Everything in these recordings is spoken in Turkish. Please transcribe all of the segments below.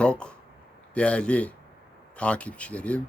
çok değerli takipçilerim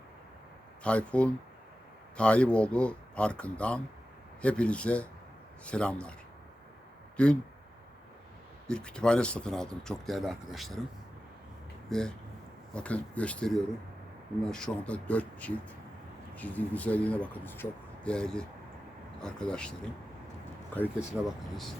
Tayfun Taliboğlu Parkı'ndan hepinize selamlar. Dün bir kütüphane satın aldım çok değerli arkadaşlarım. Ve bakın gösteriyorum. Bunlar şu anda dört cilt. Cildin güzelliğine bakınız çok değerli arkadaşlarım. Kalitesine bakınız.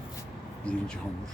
Birinci hamur.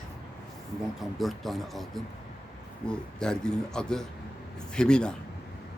Bundan tam dört tane aldım. Bu derginin adı Femina.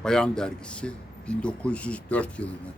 Bayan dergisi 1904 yılının.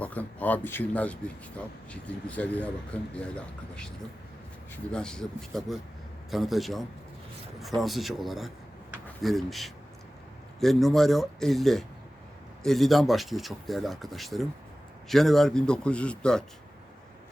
Bakın paha biçilmez bir kitap. Cildin güzelliğine bakın değerli arkadaşlarım. Şimdi ben size bu kitabı tanıtacağım. Fransızca olarak verilmiş. Ve numara 50. 50'den başlıyor çok değerli arkadaşlarım. Cenevre 1904.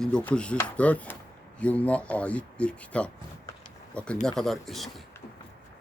1904 yılına ait bir kitap. Bakın ne kadar eski.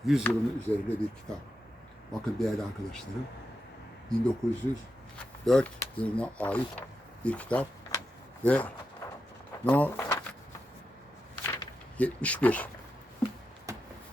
100 yılının üzerinde bir kitap. Bakın değerli arkadaşlarım. 1904 yılına ait bir kitap ve no 71.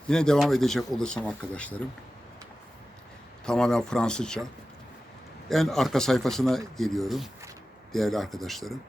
Yine devam edecek olursam arkadaşlarım. Tamamen Fransızca. En arka sayfasına geliyorum değerli arkadaşlarım.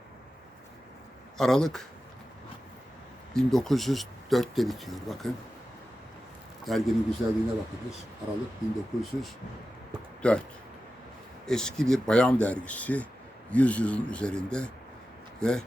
Aralık 1904'te bitiyor bakın. Derginin güzelliğine bakınız. Aralık 1904. Eski bir bayan dergisi. 100 yılın üzerinde ve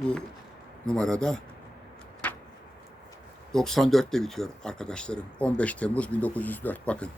bu numarada 94'te bitiyor arkadaşlarım. 15 Temmuz 1904. Bakın.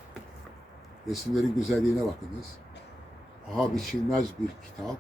Resimlerin güzelliğine bakınız. Paha biçilmez bir kitap.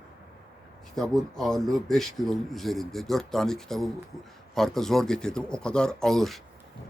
Kitabın ağırlığı 5 kilonun üzerinde. 4 tane kitabı parka zor getirdim. O kadar ağır.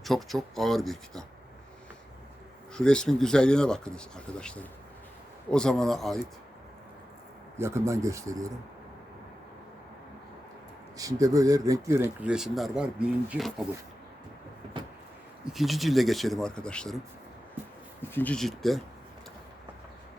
Çok çok ağır bir kitap. Şu resmin güzelliğine bakınız arkadaşlarım. O zamana ait. Yakından gösteriyorum. Şimdi böyle renkli renkli resimler var. Birinci kabul. İkinci cilde geçelim arkadaşlarım. İkinci ciltte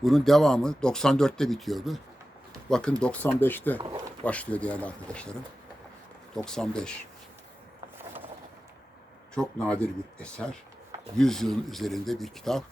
bunun devamı 94'te bitiyordu. Bakın 95'te başlıyor değerli arkadaşlarım. 95. Çok nadir bir eser. 100 yılın üzerinde bir kitap.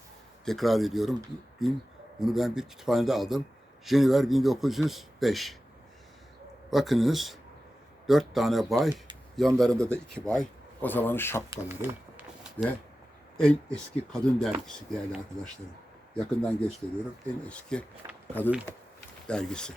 Tekrar ediyorum. Dün bunu ben bir kütüphanede aldım. Cenevre 1905. Bakınız dört tane bay, yanlarında da iki bay. O zamanın şapkaları ve en eski kadın dergisi değerli arkadaşlarım. Yakından gösteriyorum. En eski kadın dergisi.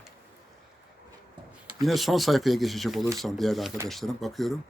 Yine son sayfaya geçecek olursam değerli arkadaşlarım bakıyorum.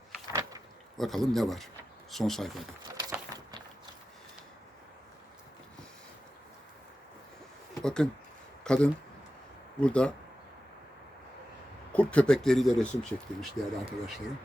Bakalım ne var son sayfada. Bakın kadın burada kurt köpekleriyle resim çektirmiş değerli arkadaşlarım.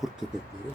Kurt köpekleri.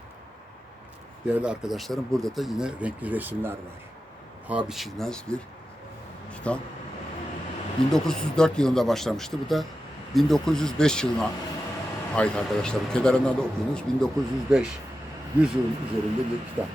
Değerli arkadaşlarım burada da yine renkli resimler var. Paha biçilmez bir kitap. 1904 yılında başlamıştı. Bu da 1905 yılına ait arkadaşlar. Kenarından da okuyunuz. 1905 100 yılın üzerinde bir kitap.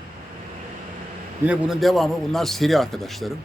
Yine bunun devamı bunlar seri arkadaşlarım.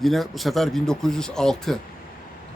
Yine bu sefer 1906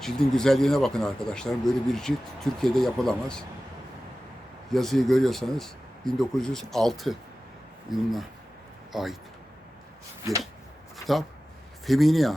cildin güzelliğine bakın arkadaşlarım. Böyle bir cilt Türkiye'de yapılamaz. Yazıyı görüyorsanız 1906 yılına ait bir kitap. Feminia.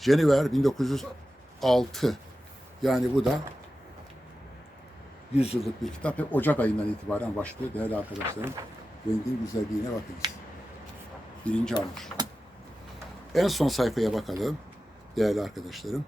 Cenevre 1906. Yani bu da 100 yıllık bir kitap ve Ocak ayından itibaren başlıyor değerli arkadaşlarım. Rengin güzelliğine bakınız. Birinci almış. En son sayfaya bakalım değerli arkadaşlarım.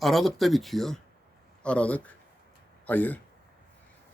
Aralık'ta bitiyor. Aralık ayı.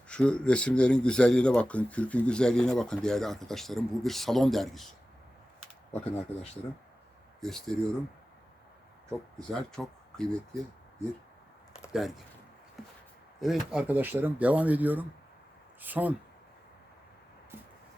Şu resimlerin güzelliğine bakın, kürkün güzelliğine bakın değerli arkadaşlarım. Bu bir salon dergisi. Bakın arkadaşlarım, gösteriyorum. Çok güzel, çok kıymetli bir dergi. Evet arkadaşlarım, devam ediyorum. Son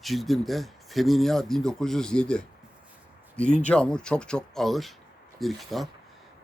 cildimde Feminia 1907. Birinci hamur çok çok ağır bir kitap.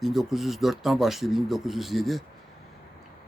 1904'ten başlıyor 1907.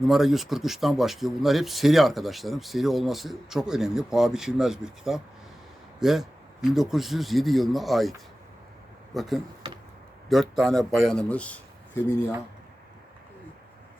Numara 143'ten başlıyor. Bunlar hep seri arkadaşlarım. Seri olması çok önemli. Paha biçilmez bir kitap. Ve 1907 yılına ait. Bakın dört tane bayanımız Feminia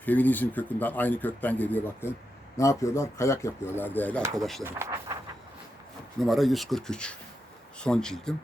Feminizm kökünden aynı kökten geliyor bakın. ne yapıyorlar? Kayak yapıyorlar değerli arkadaşlarım. Numara 143. Son cildim.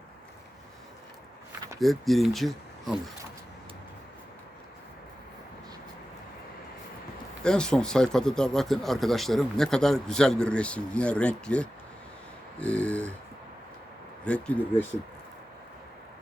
Ve birinci hamur. En son sayfada da bakın arkadaşlarım ne kadar güzel bir resim. Yine renkli. Ee, renkli bir resim.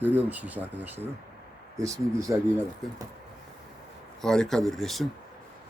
Görüyor musunuz arkadaşlarım? Resmin güzelliğine bakın. Harika bir resim.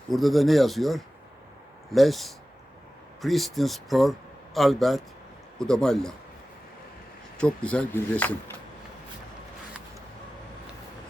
Burada da ne yazıyor? Les Pristins per Albert Udamalla. Çok güzel bir resim.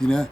Yine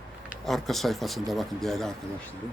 arka sayfasında bakın değerli arkadaşlarım.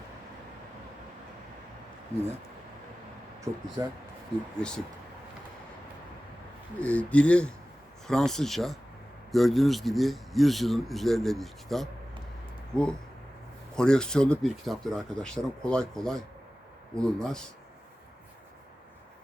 Yine çok güzel bir resim. Ee, dili Fransızca. Gördüğünüz gibi 100 yılın üzerinde bir kitap. Bu koleksiyonluk bir kitaptır arkadaşlarım. Kolay kolay bulunmaz.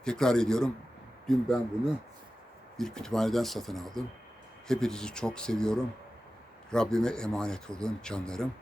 Tekrar ediyorum. Dün ben bunu bir kütüphaneden satın aldım. Hepinizi çok seviyorum. Rabbime emanet olun canlarım.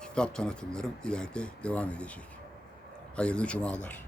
Kitap tanıtımlarım ileride devam edecek. Hayırlı cumalar.